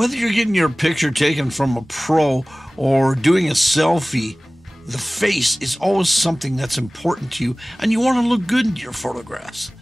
Whether you're getting your picture taken from a pro or doing a selfie, the face is always something that's important to you and you want to look good in your photographs.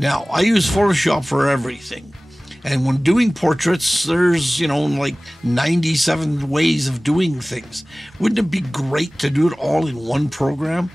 Now, I use Photoshop for everything. And when doing portraits, there's, you know, like 97 ways of doing things. Wouldn't it be great to do it all in one program?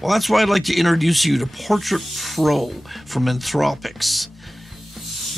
Well, that's why I'd like to introduce you to Portrait Pro from Anthropics.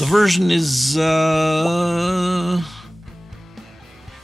The version is uh,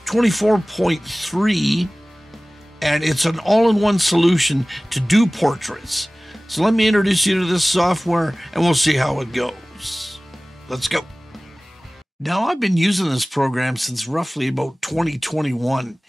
24.3, and it's an all in one solution to do portraits. So let me introduce you to this software and we'll see how it goes. Let's go. Now, I've been using this program since roughly about 2021,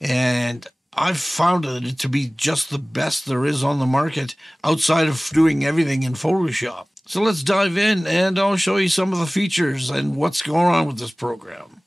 and I've found it to be just the best there is on the market outside of doing everything in Photoshop. So let's dive in and I'll show you some of the features and what's going on with this program.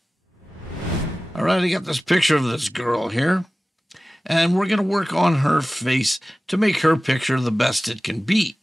All right, I got this picture of this girl here, and we're going to work on her face to make her picture the best it can be.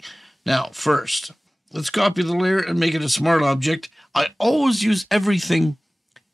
Now, first, let's copy the layer and make it a smart object. I always use everything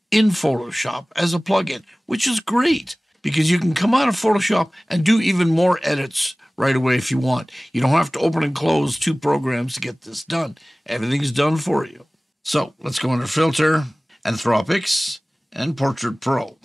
in Photoshop as a plugin, which is great because you can come out of Photoshop and do even more edits right away if you want. You don't have to open and close two programs to get this done. Everything's done for you. So let's go under Filter, Anthropics, and Portrait Pro.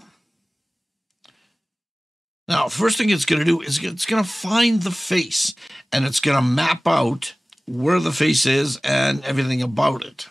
Now, first thing it's going to do is it's going to find the face and it's going to map out where the face is and everything about it.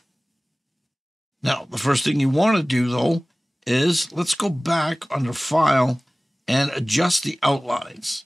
Now, the first thing you want to do though is let's go back under File and adjust the outlines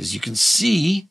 because you can see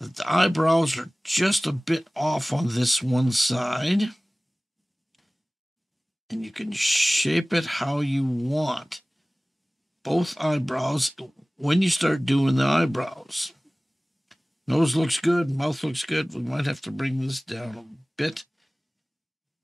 that the eyebrows are just a bit off on this one side and you can shape it how you want. Both eyebrows, when you start doing the eyebrows. Nose looks good, mouth looks good. We might have to bring this down a bit.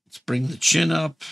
Let's bring the chin up.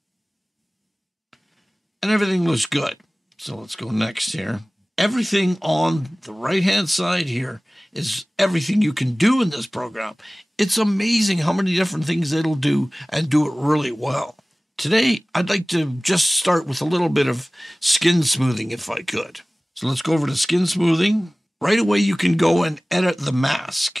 And everything looks good. So let's go next here. Everything on the right hand side here is everything you can do in this program. It's amazing how many different things it'll do and do it really well. Today, I'd like to just start with a little bit of skin smoothing if I could. So let's go over to skin smoothing. Right away, you can go and edit the mask.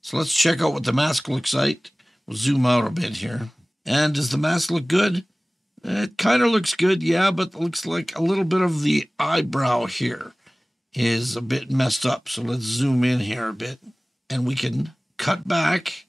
So let's check out what the mask looks like. We'll zoom out a bit here. And does the mask look good? It kind of looks good, yeah, but looks like a little bit of the eyebrow here is a bit messed up. So let's zoom in here a bit and we can cut back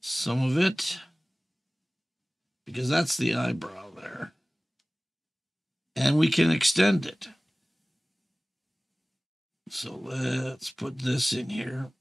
some of it because that's the eyebrow there. And we can extend it. So let's put this in here.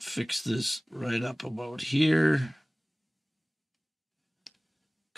Fix this right up about here.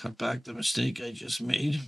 Cut back the mistake I just made.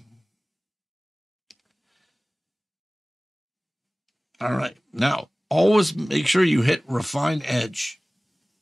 All right, now always make sure you hit refine edge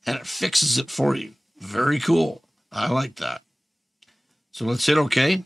and it fixes it for you. Very cool. I like that. So let's hit OK.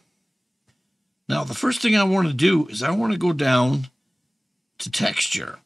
Now, the first thing I want to do is I want to go down to texture.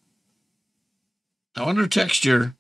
Now, under texture,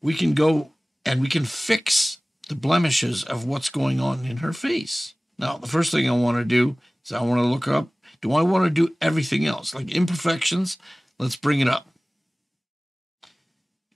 we can go and we can fix the blemishes of what's going on in her face. Now, the first thing I want to do is I want to look up do I want to do everything else? Like imperfections, let's bring it up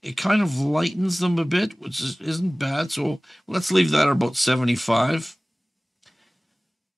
it kind of lightens them a bit, which is, isn't bad. So let's leave that at about 75.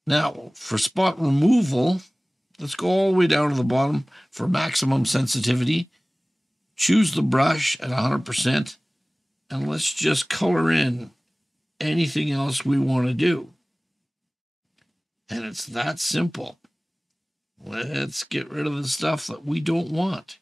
Now, for spot removal, let's go all the way down to the bottom for maximum sensitivity. Choose the brush at 100%, and let's just color in anything else we want to do. And it's that simple. Let's get rid of the stuff that we don't want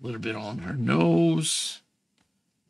a little bit on her nose,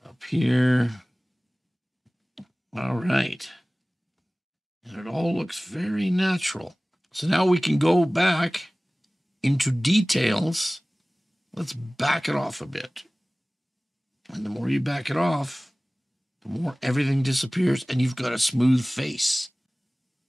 up here. All right. And it all looks very natural. So now we can go back into details. Let's back it off a bit. And the more you back it off, the more everything disappears and you've got a smooth face.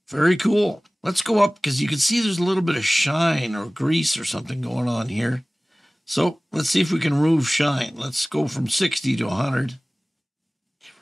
Very cool. Let's go up because you can see there's a little bit of shine or grease or something going on here. So let's see if we can remove shine. Let's go from 60 to 100. It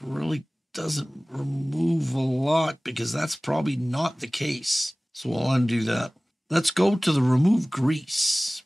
Really doesn't remove a lot because that's probably not the case. So we'll undo that. Let's go to the remove grease.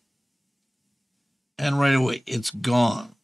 And right away, it's gone.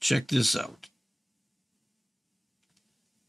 Check this out.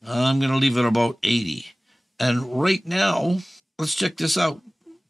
I'm going to leave it about 80. And right now, let's check this out.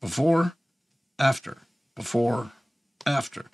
Before, after, before, after.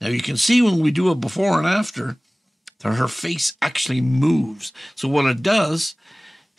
Now you can see when we do a before and after that her face actually moves. So what it does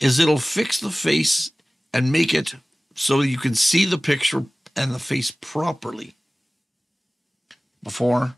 is it'll fix the face and make it so you can see the picture and the face properly. Before,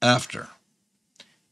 after.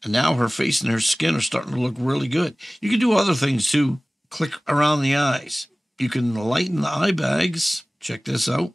And now her face and her skin are starting to look really good. You can do other things too. Click around the eyes. You can lighten the eye bags. Check this out.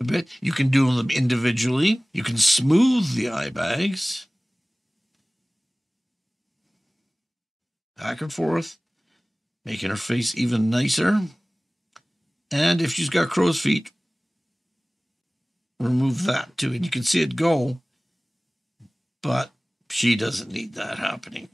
A bit. You can do them individually. You can smooth the eye bags. Back and forth, making her face even nicer. And if she's got crow's feet, remove that too. And you can see it go, but she doesn't need that happening.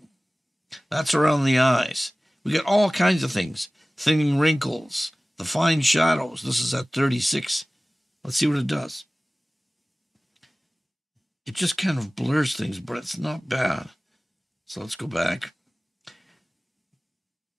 That's around the eyes. We get all kinds of things thinning wrinkles, the fine shadows. This is at 36. Let's see what it does. It just kind of blurs things, but it's not bad. So let's go back.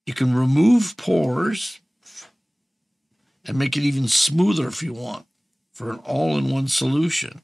You can remove pores and make it even smoother if you want for an all in one solution.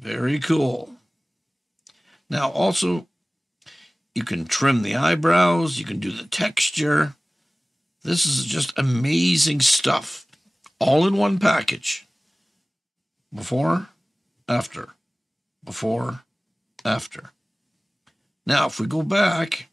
Very cool. Now, also, you can trim the eyebrows, you can do the texture. This is just amazing stuff, all in one package. Before, after, before, after. Now, if we go back,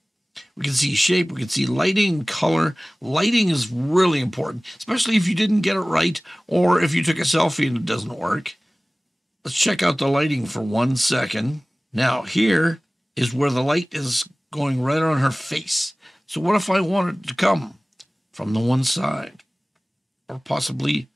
we can see shape, we can see lighting, color. Lighting is really important, especially if you didn't get it right or if you took a selfie and it doesn't work. Let's check out the lighting for one second. Now, here is where the light is going right on her face. So, what if I wanted to come from the one side or possibly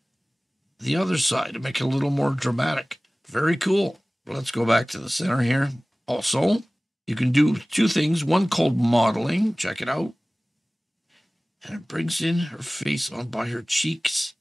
the other side to make it a little more dramatic? Very cool. Let's go back to the center here. Also, you can do two things one called modeling, check it out. And it brings in her face on by her cheeks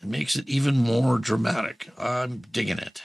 and makes it even more dramatic. I'm digging it.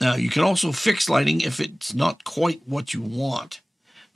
Now, you can also fix lighting if it's not quite what you want.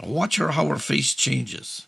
Now, watch her how her face changes.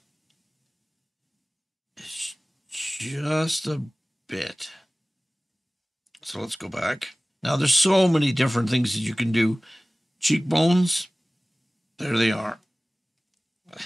It's just a bit. So let's go back. Now, there's so many different things that you can do. Cheekbones, there they are.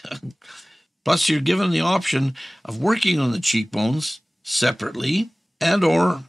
Plus, you're given the option of working on the cheekbones separately and or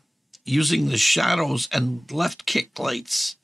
using the shadows and left kick lights.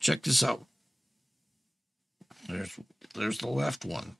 Check this out. There's there's the left one.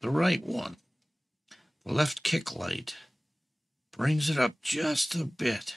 The right one. The left kick light brings it up just a bit.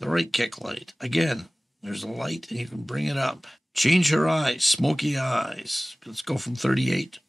The right kick light. Again, there's a light and you can bring it up. Change her eyes, smoky eyes. Let's go from 38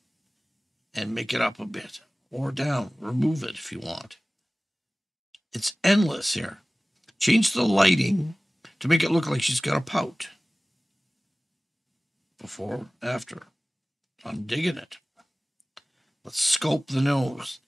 and make it up a bit or down. Remove it if you want. It's endless here. Change the lighting to make it look like she's got a pout. Before, after. I'm digging it. Let's sculpt the nose.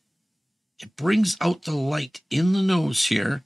It brings out the light in the nose here,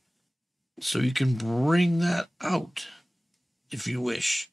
so you can bring that out if you wish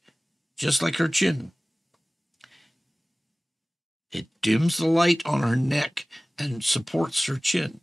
just like her chin. It dims the light on her neck and supports her chin.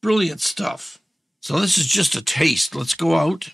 Brilliant stuff. So this is just a taste. Let's go out.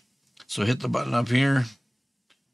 So hit the button up here.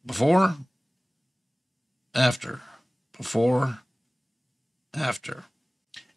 Before, after, before, after.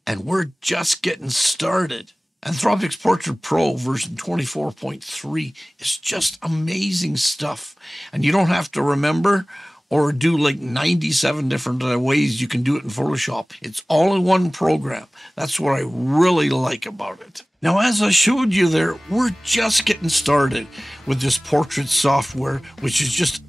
And we're just getting started. Anthropics Portrait Pro version 24.3 is just amazing stuff. And you don't have to remember or do like 97 different ways you can do it in Photoshop. It's all in one program. That's what I really like about it. Now, as I showed you there, we're just getting started with this portrait software, which is just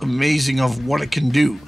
amazing of what it can do.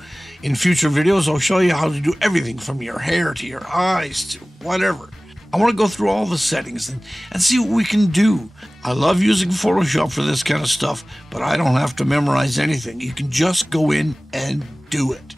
In future videos, I'll show you how to do everything from your hair to your eyes to whatever. I want to go through all the settings and, and see what we can do. I love using Photoshop for this kind of stuff, but I don't have to memorize anything. You can just go in and do it.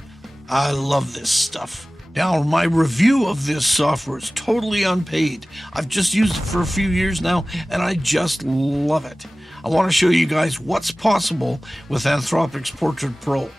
I love this stuff. Now, my review of this software is totally unpaid. I've just used it for a few years now, and I just love it. I want to show you guys what's possible with Anthropics Portrait Pro.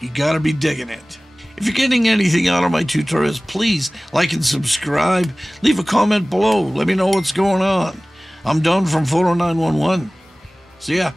You gotta be digging it. If you're getting anything out of my tutorials, please like and subscribe. Leave a comment below. Let me know what's going on. I'm Don from Photo 911. See ya.